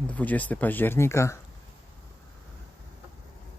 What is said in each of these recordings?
20 października.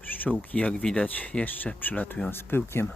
Pszczółki, jak widać, jeszcze przylatują z pyłkiem.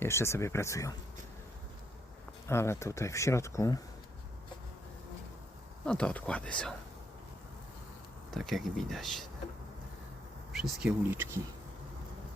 Jeszcze sobie pracują. Ale tutaj w środku, no to odkłady są. Tak jak widać. Wszystkie uliczki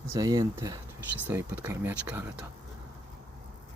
zajęte. Tu jeszcze stoi podkarmiaczka, ale to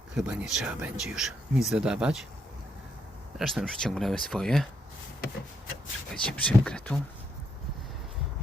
chyba nie trzeba będzie już nic dodawać. Zresztą już wciągnęły swoje. Czekajcie, przymknę tu.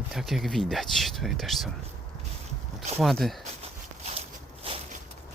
I tak jak widać, tutaj też są odkłady.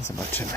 Zobaczymy,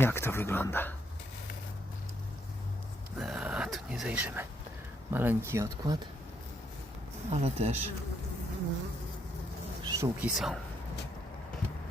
jak to wygląda. A, tu nie zajrzymy. Maleńki odkład, ale też sztuki są.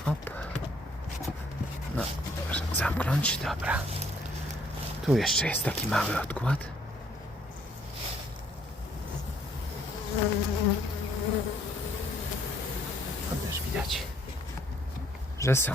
Hop. No, zamknąć, dobra. Tu jeszcze jest taki mały odkład. To też widać, że są.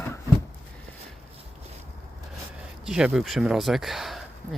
Dzisiaj był przymrozek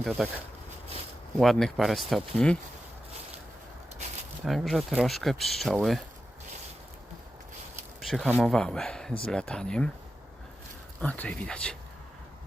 i to tak ładnych parę stopni. Także troszkę pszczoły przyhamowały z lataniem. O, tutaj widać.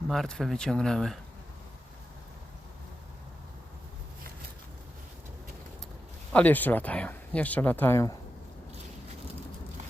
Martwe wyciągnęły. Ale jeszcze latają. Jeszcze latają.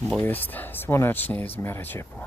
Bo jest słonecznie, jest w miarę ciepło.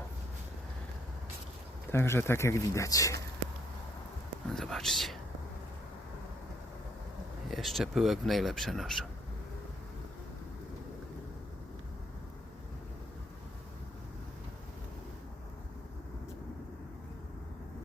Także tak jak widać. No zobaczcie. Jeszcze pyłek w najlepsze noszą.